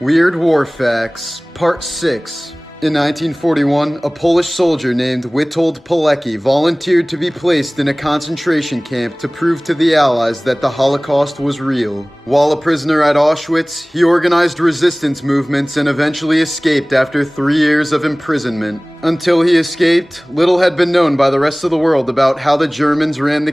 Weird War Facts, Part 6. In 1941, a Polish soldier named Witold Pilecki volunteered to be placed in a concentration camp to prove to the Allies that the Holocaust was real. While a prisoner at Auschwitz, he organized resistance movements and eventually escaped after three years of imprisonment. Until he escaped, little had been known by the rest of the world about how the Germans ran the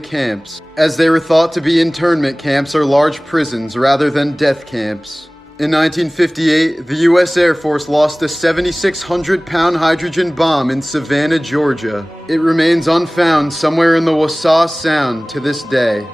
camps, as they were thought to be internment camps or large prisons rather than death camps. In 1958, the U.S. Air Force lost a 7,600 pound hydrogen bomb in Savannah, Georgia. It remains unfound somewhere in the Wassaw Sound to this day.